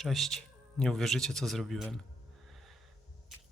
Cześć, nie uwierzycie co zrobiłem.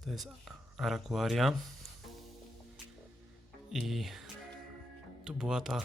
To jest arakuaria. I tu była ta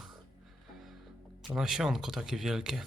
to nasionko takie wielkie.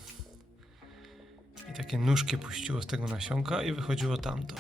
I takie nóżki puściło z tego nasionka i wychodziło tamto.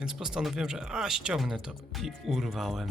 Więc postanowiłem, że a ściągnę to i urwałem.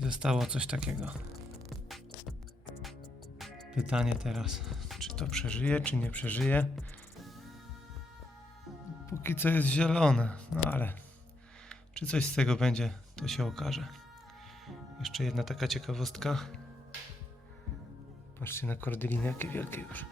I zostało coś takiego. Pytanie teraz, czy to przeżyje, czy nie przeżyje. Póki co jest zielone, no ale czy coś z tego będzie, to się okaże. Jeszcze jedna taka ciekawostka. Patrzcie na kordylinę, jakie wielkie już.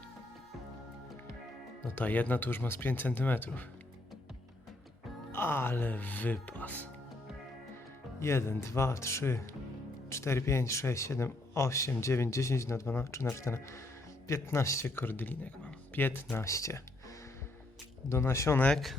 No ta jedna to już ma z 5 cm. Ale wypas. 1, 2, 3, 4, 5, 6, 7, 8, 9, 10 na 12, czy na 14. 15 kordylinek mam. 15. Do nasionek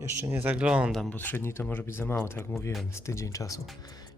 jeszcze nie zaglądam, bo 3 dni to może być za mało, tak jak mówiłem, z tydzień czasu.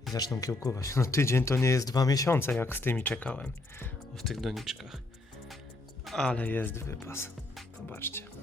I zaczną kiełkować. No tydzień to nie jest dwa miesiące, jak z tymi czekałem. W tych doniczkach. Ale jest wypas. Zobaczcie.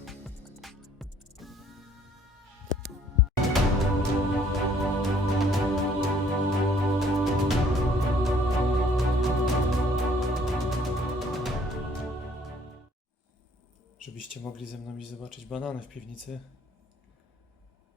Żebyście mogli ze mną iść zobaczyć banany w piwnicy,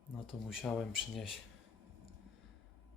no to musiałem przynieść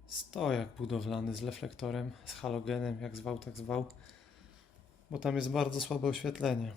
stojak budowlany z reflektorem, z halogenem, jak zwał, tak zwał, bo tam jest bardzo słabe oświetlenie.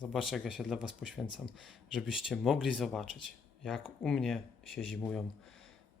Zobaczcie, jak ja się dla Was poświęcam, żebyście mogli zobaczyć, jak u mnie się zimują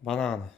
banany.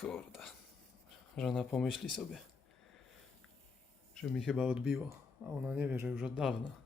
Kurde, żona pomyśli sobie, że mi chyba odbiło, a ona nie wie, że już od dawna.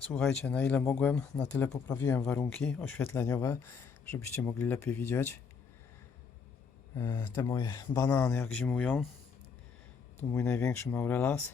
Słuchajcie, na ile mogłem, na tyle poprawiłem warunki oświetleniowe, żebyście mogli lepiej widzieć e, te moje banany, jak zimują. Tu mój największy maurelas.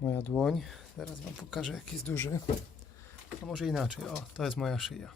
Moja dłoń. Teraz Wam pokażę, jaki jest duży. A może inaczej. O, to jest moja szyja.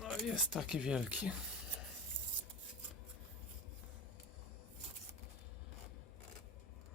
No, jest taki wielki.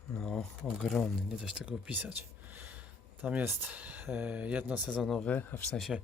No, ogromny, nie da się tego opisać. Tam jest e, jednosezonowy, a w sensie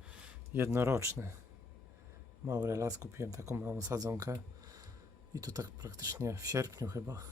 jednoroczny. Mały las kupiłem taką małą sadzonkę i to tak praktycznie w sierpniu chyba.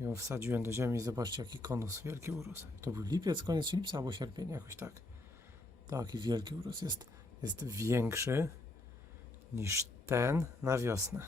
Ją wsadziłem do ziemi i zobaczcie jaki konus wielki urósł. To był lipiec, koniec lipca albo sierpień, jakoś tak. Taki wielki urósł. Jest, jest większy niż ten na wiosnę.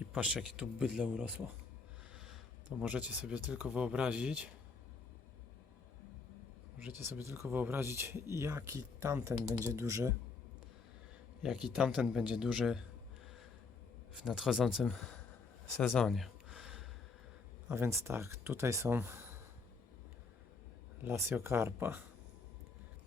I patrzcie jaki tu bydle urosło. To możecie sobie tylko wyobrazić, Możecie sobie tylko wyobrazić, jaki tamten będzie duży. Jaki tamten będzie duży w nadchodzącym sezonie. A więc tak, tutaj są Lasiokarpa.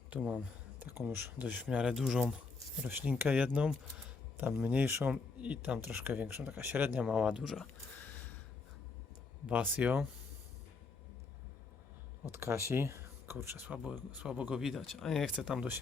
Tu mam taką już dość w miarę dużą roślinkę jedną, tam mniejszą i tam troszkę większą, taka średnia, mała, duża. Basio od Kasi. Kurczę, słabo, słabo go widać, a nie chcę tam dość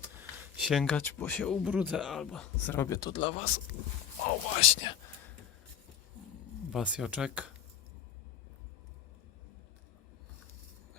sięgać, bo się ubrudzę albo zrobię to dla was. O właśnie. Basioczek.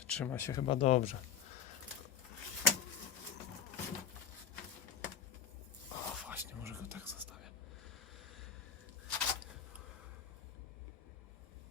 Trzyma się chyba dobrze. O właśnie, może go tak zostawię.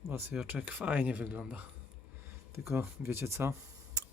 Basioczek fajnie wygląda. Tylko wiecie co?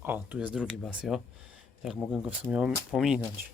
O, tu jest drugi Basio. Jak mogłem go w sumie om- pominąć.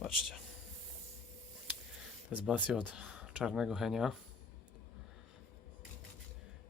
Patrzcie. To jest Basio od czarnego henia.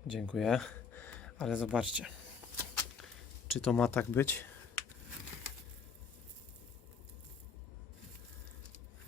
Dziękuję. Ale zobaczcie. Czy to ma tak być?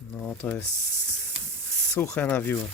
No to jest suche na wiór.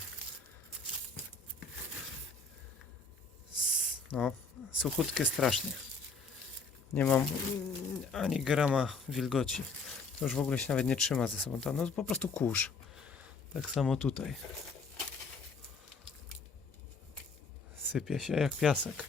No, suchutkie strasznie. Nie mam ani grama wilgoci. To już w ogóle się nawet nie trzyma ze sobą. No po prostu kurz. Tak samo tutaj. Sypie się jak piasek.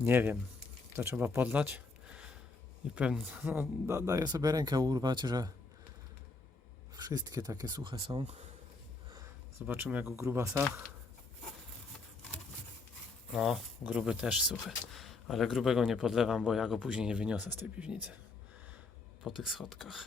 Nie wiem. To trzeba podlać. I pewnie no, da, daję sobie rękę urwać, że wszystkie takie suche są. Zobaczymy jak u grubasa. No, gruby też suchy. Ale grubego nie podlewam, bo ja go później nie wyniosę z tej piwnicy. Po tych schodkach.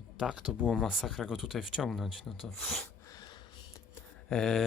I tak to było masakra go tutaj wciągnąć. No to. E,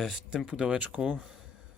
w tym pudełeczku.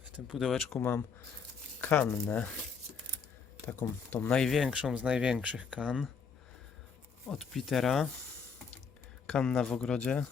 W tym pudełeczku mam kannę. Taką, tą największą z największych kan. Od Petera. Kanna w ogrodzie.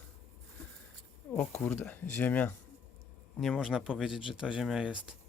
O kurde, ziemia. Nie można powiedzieć, że ta ziemia jest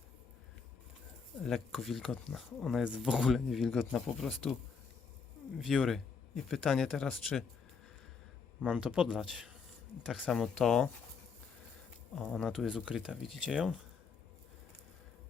lekko wilgotna. Ona jest w ogóle niewilgotna, po prostu wióry. I pytanie teraz, czy mam to podlać. Tak samo to. O, ona tu jest ukryta, widzicie ją?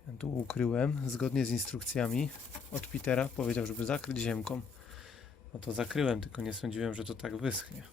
Ja tu ukryłem, zgodnie z instrukcjami od Petera. Powiedział, żeby zakryć ziemką. No to zakryłem, tylko nie sądziłem, że to tak wyschnie.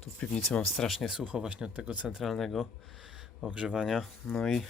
Tu w piwnicy mam strasznie sucho właśnie od tego centralnego ogrzewania. No i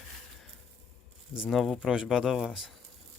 znowu prośba do Was.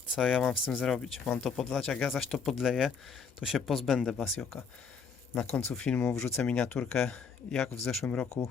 Co ja mam z tym zrobić? Mam to podlać? Jak ja zaś to podleję, to się pozbędę Basioka. Na końcu filmu wrzucę miniaturkę, jak w zeszłym roku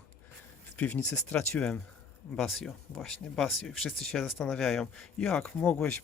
w piwnicy straciłem Basio. Właśnie, Basio. I wszyscy się zastanawiają, jak mogłeś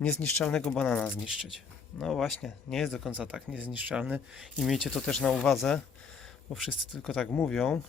niezniszczalnego banana zniszczyć? No właśnie, nie jest do końca tak niezniszczalny i miejcie to też na uwadze, bo wszyscy tylko tak mówią,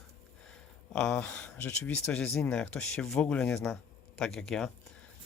a rzeczywistość jest inna. Jak ktoś się w ogóle nie zna, tak jak ja,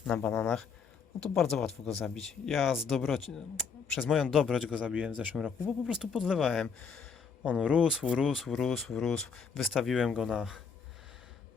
na bananach, no to bardzo łatwo go zabić. Ja z dobroci, przez moją dobroć go zabiłem w zeszłym roku, bo po prostu podlewałem. On rósł, rósł, rósł, rósł. Wystawiłem go na,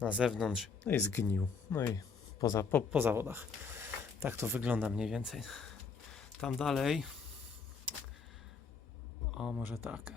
na zewnątrz, no i zgnił. No i poza, po, po zawodach. Tak to wygląda mniej więcej. Tam dalej. O, może tak.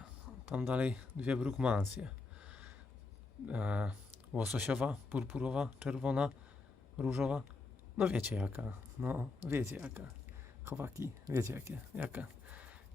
Tam dalej dwie brukmansje. E, łososiowa, purpurowa, czerwona, różowa. No wiecie jaka. No, wiecie jaka. Chowaki, wiecie jakie, jaka.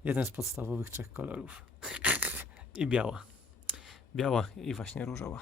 Jeden z podstawowych trzech kolorów. I biała. Biała i właśnie różowa.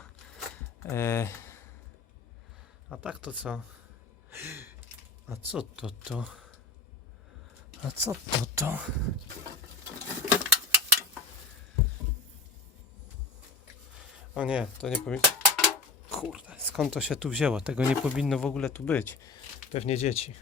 E, a tak to co? A co to to? A co to to? O nie, to nie powinno. Kurde, skąd to się tu wzięło? Tego nie powinno w ogóle tu być. Pewnie dzieci.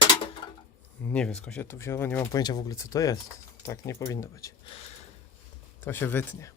Nie wiem skąd się to wzięło, nie mam pojęcia w ogóle co to jest. Tak nie powinno być. To się wytnie.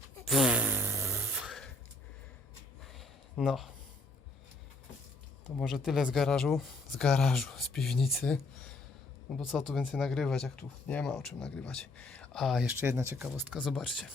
No. To może tyle z garażu. Z garażu, z piwnicy. No bo co tu więcej nagrywać, jak tu nie ma o czym nagrywać. A, jeszcze jedna ciekawostka, zobaczcie.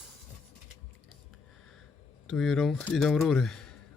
Tu idą, idą rury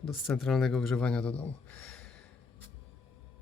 do centralnego ogrzewania do domu.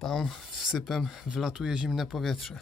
Tam wsypem wlatuje zimne powietrze.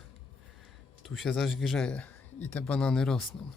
Tu się zaś grzeje i te banany rosną.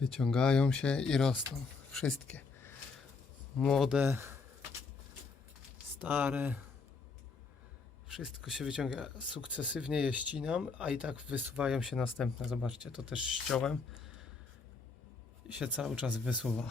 Wyciągają się i rosną. Wszystkie. Młode, stare. Wszystko się wyciąga. Sukcesywnie je ścinam, a i tak wysuwają się następne. Zobaczcie, to też ściąłem. I się cały czas wysuwa.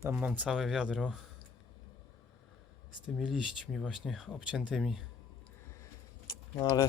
Tam mam całe wiadro z tymi liśćmi właśnie obciętymi. No ale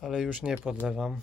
ale już nie podlewam.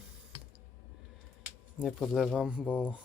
Nie podlewam, bo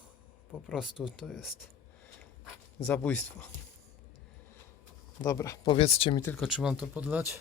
po prostu to jest zabójstwo. Dobra, powiedzcie mi tylko, czy mam to podlać.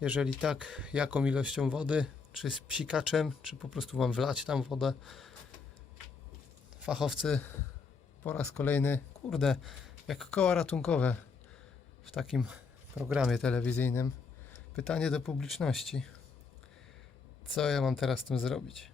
Jeżeli tak, jaką ilością wody? Czy z psikaczem, czy po prostu mam wlać tam wodę? Fachowcy po raz kolejny, kurde, jak koła ratunkowe w takim programie telewizyjnym. Pytanie do publiczności. Co ja mam teraz z tym zrobić?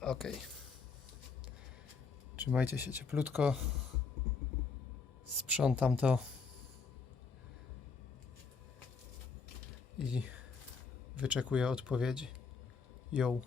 Okej. Trzymajcie się cieplutko. Sprzątam to. I wyczekuję odpowiedzi. Yo.